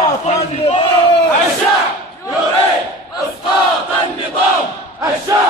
اسقاط النظام الشعب يريد إسقاط النظام. الشعب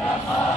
Yahweh.